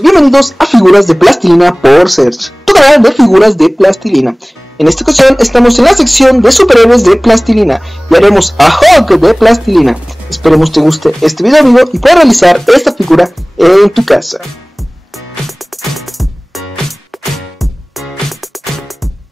bienvenidos a Figuras de Plastilina por Search, tu canal de figuras de plastilina. En esta ocasión estamos en la sección de superhéroes de plastilina y haremos a Hulk de plastilina. Esperemos te guste este video amigo y puedas realizar esta figura en tu casa.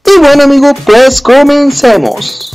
Y bueno amigo, pues comencemos.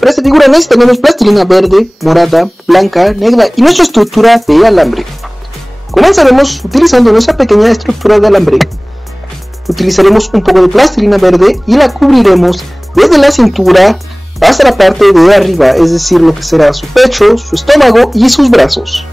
Para esta figura tenemos plastilina verde, morada, blanca, negra y nuestra estructura de alambre. Comenzaremos utilizando nuestra pequeña estructura de alambre. Utilizaremos un poco de plastilina verde y la cubriremos desde la cintura hasta la parte de arriba, es decir, lo que será su pecho, su estómago y sus brazos.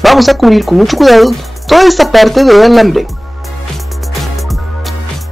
Vamos a cubrir con mucho cuidado toda esta parte de alambre.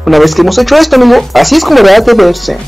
Una vez que hemos hecho esto, amigo, así es como debe de verse.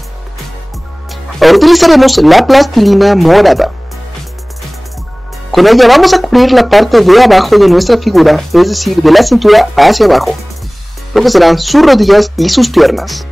Ahora utilizaremos la plastilina morada. Con ella vamos a cubrir la parte de abajo de nuestra figura, es decir, de la cintura hacia abajo, lo que serán sus rodillas y sus piernas.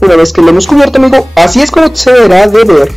Una vez que lo hemos cubierto amigo, así es como se deberá de ver.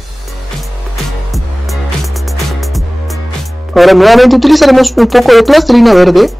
Ahora nuevamente utilizaremos un poco de plastilina verde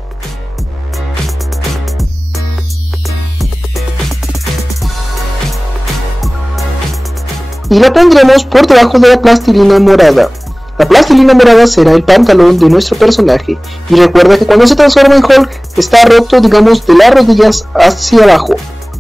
y la pondremos por debajo de la plastilina morada. La plastilina morada será el pantalón de nuestro personaje y recuerda que cuando se transforma en Hulk está roto digamos de las rodillas hacia abajo.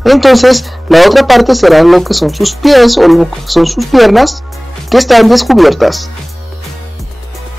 Entonces la otra parte será lo que son sus pies o lo que son sus piernas que están descubiertas.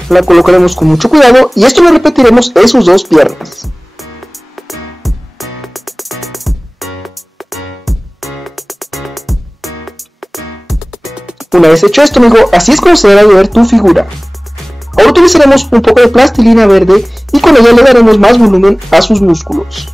La colocaremos con mucho cuidado y esto lo repetiremos en sus dos piernas. Una vez hecho esto, amigo, así es como se debe ver tu figura. Ahora utilizaremos un poco de plastilina verde y con ella le daremos más volumen a sus músculos.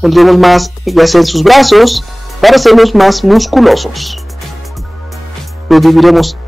Pondremos más ya en sus brazos para hacerlos más musculosos. Lo dividiremos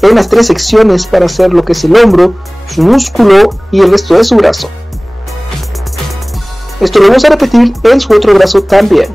en las tres secciones para hacer lo que es el hombro, su músculo y el resto de su brazo. Esto lo vamos a repetir en su otro brazo también.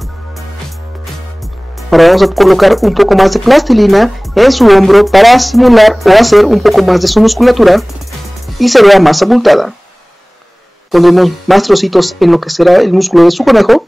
Ahora vamos a colocar un poco más de plastilina en su hombro para simular o hacer un poco más de su musculatura y se vea más abultada. Pondremos más trocitos en lo que será el músculo de su conejo.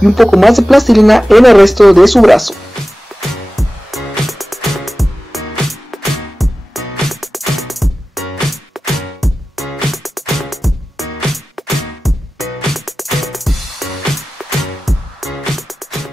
Y un poco más de plastilina en el resto de su brazo.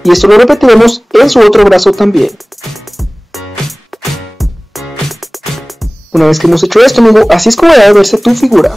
Y esto lo repetiremos en su otro brazo también. Una vez que hemos hecho esto, amigo, así es como debe verse tu figura.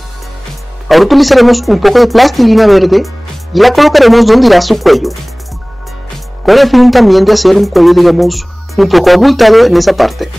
Ahora utilizaremos un poco de plastilina verde y la colocaremos donde irá su cuello. Con el fin también de hacer un cuello, digamos, un poco abultado en esa parte.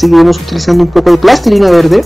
Seguiremos utilizando un poco de plastilina verde.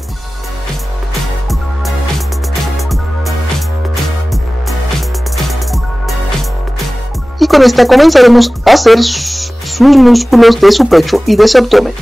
Y con esta comenzaremos a hacer sus músculos de su pecho y de su abdomen.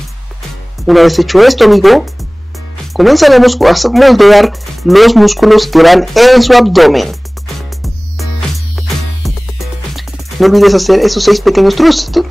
Una vez hecho esto amigo comenzaremos a moldear los músculos que van en su abdomen. No olvides hacer esos seis pequeños trocitos,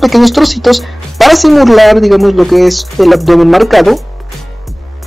pequeños trocitos para simular, digamos, lo que es el abdomen marcado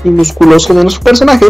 y musculoso de nuestro personaje.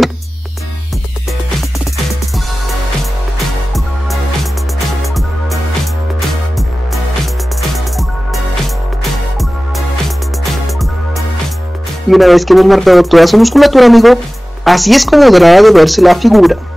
Y una vez que hemos marcado toda su musculatura, amigo, así es como deberá de verse la figura.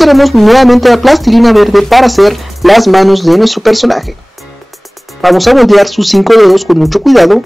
usaremos nuevamente la plastilina verde para hacer las manos de nuestro personaje. Vamos a moldear sus 5 dedos con mucho cuidado.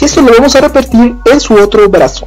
y Esto lo vamos a repetir en su otro brazo.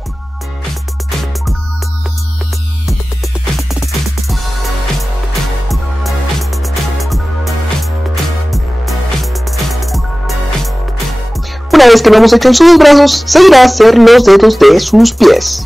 Una vez que lo hemos hecho en sus brazos, seguirá a hacer los dedos de sus pies.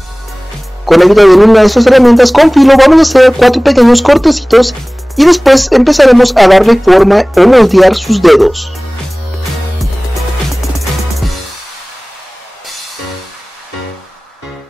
Con la ayuda de una de estas herramientas con filo vamos a hacer cuatro pequeños cortecitos y después empezaremos a darle forma o moldear sus dedos.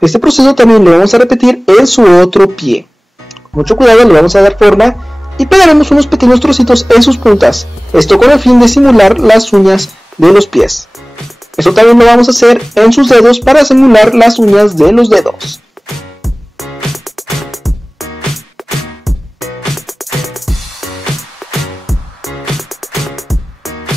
Este proceso también lo vamos a repetir en su otro pie. Con mucho cuidado le vamos a dar forma y pegaremos unos pequeños trocitos en sus puntas, esto con el fin de simular las uñas de los pies. Eso también lo vamos a hacer en sus dedos para simular las uñas de los dedos.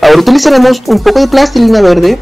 Ahora utilizaremos un poco de plastilina verde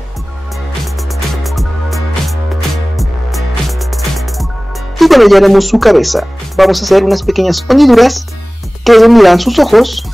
y detallaremos su cabeza. Vamos a hacer unas pequeñas hendiduras que unirán sus ojos.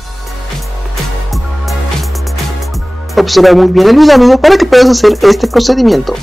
Observa muy bien el amigo para que puedas hacer este procedimiento.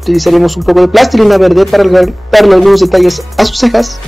Utilizaremos un poco de plastilina verde para darle algunos detalles a sus cejas.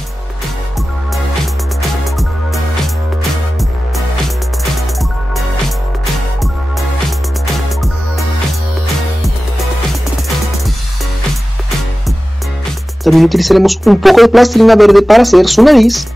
También utilizaremos un poco de plastilina verde para hacer su nariz.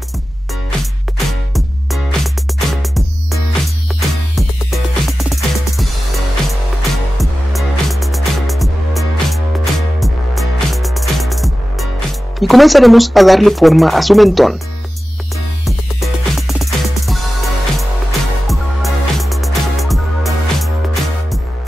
Y comenzaremos a darle forma a su mentón.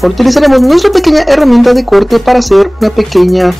Utilizaremos nuestra pequeña herramienta de corte para hacer una pequeña,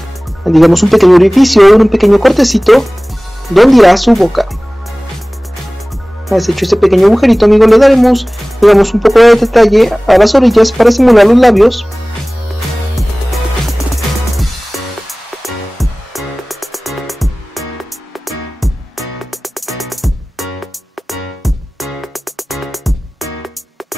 digamos un pequeño orificio, un pequeño cortecito donde irá su boca. Has hecho este pequeño agujerito amigo, le daremos digamos un poco de detalle a las orillas para simular los labios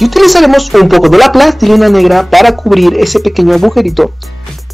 y utilizaremos un poco de la plastilina negra para cubrir ese pequeño agujerito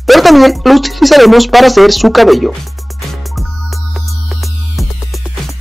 pero también lo utilizaremos para hacer su cabello.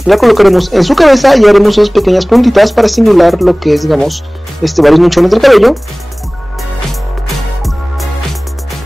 La colocaremos en su cabeza y haremos unas pequeñas puntitas para simular lo que es digamos este varios mechones del cabello.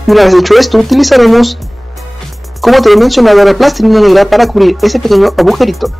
Y una vez hecho esto utilizaremos como te he mencionado la plastilina negra para cubrir ese pequeño agujerito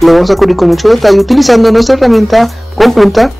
lo vamos a cubrir con mucho detalle utilizando nuestra herramienta con punta.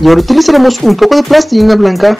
Y ahora utilizaremos un poco de plastilina blanca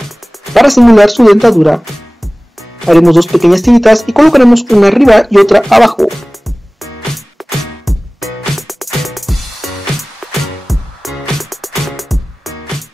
para simular su dentadura haremos dos pequeñas tiritas y colocaremos una arriba y otra abajo.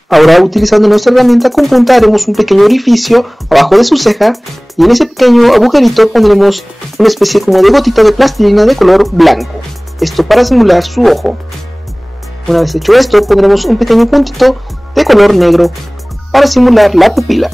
Ahora utilizando nuestra herramienta con punta haremos un pequeño orificio abajo de su ceja y en ese pequeño agujerito pondremos una especie como de gotita de plastilina de color blanco. Esto para simular su ojo. Una vez hecho esto pondremos un pequeño puntito de color negro para simular la pupila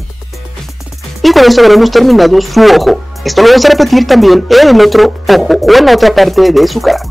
y con esto habremos terminado su ojo. Esto lo vamos a repetir también en el otro ojo o en la otra parte de su cara.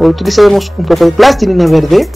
Hoy utilizaremos un poco de plastilina verde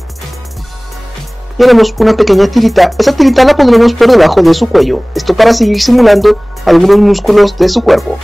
y haremos una pequeña tirita. Esa tirita la pondremos por debajo de su cuello, esto para seguir simulando algunos músculos de su cuerpo.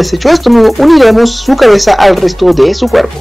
Vez hecho esto, uniremos su cabeza al resto de su cuerpo.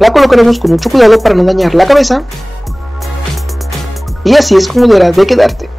La colocaremos con mucho cuidado para no dañar la cabeza. Y así es como deberá de quedarte.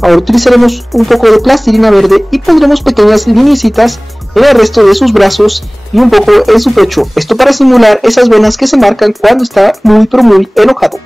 Ahora utilizaremos un poco de plastilina verde y pondremos pequeñas linecitas en el resto de sus brazos y un poco en su pecho. Esto para simular esas venas que se marcan cuando está muy pero muy enojado.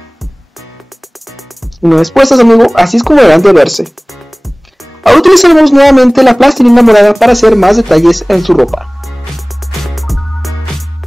Una vez puestas amigo, así es como deberán de verse. Ahora utilizaremos nuevamente la plastilina morada para hacer más detalles en su ropa.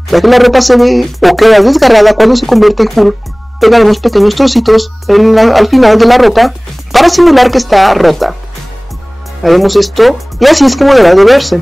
Ya que la ropa se ve o queda desgarrada cuando se convierte en Hulk, pegaremos pequeños trocitos al final de la ropa para simular que está rota. Haremos esto y así es como deberá de verse.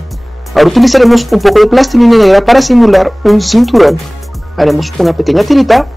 Ahora utilizaremos un poco de plastilina negra para simular un cinturón. Haremos una pequeña tirita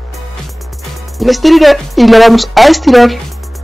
la, y la vamos a estirar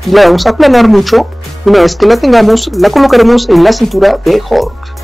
y la vamos a aplanar mucho. Una vez que la tengamos, la colocaremos en la cintura de Hulk.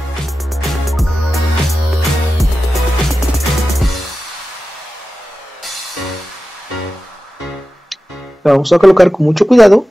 La vamos a colocar con mucho cuidado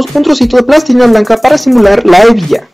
un trocito de plastilina blanca para simular la hebilla.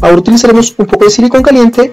Ahora utilizaremos un poco de silicón caliente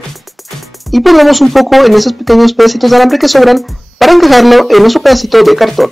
y pondremos un poco en esos pequeños pedacitos de alambre que sobran para encajarlo en nuestro pedacito de cartón.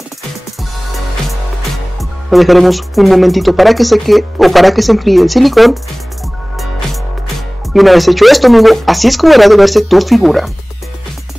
Lo dejaremos un momentito para que seque o para que se enfríe el silicón. Y una vez hecho esto amigo, así es como hará de verse tu figura.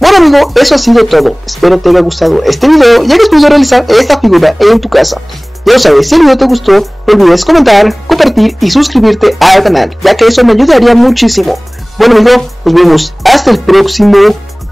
Bueno amigo, eso ha sido todo. Espero te haya gustado este video y hayas podido realizar esta figura en tu casa. Ya lo sabes, si el video te gustó, no olvides comentar, compartir y suscribirte al canal, ya que eso me ayudaría muchísimo. Bueno amigo, nos vemos hasta el próximo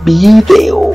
video.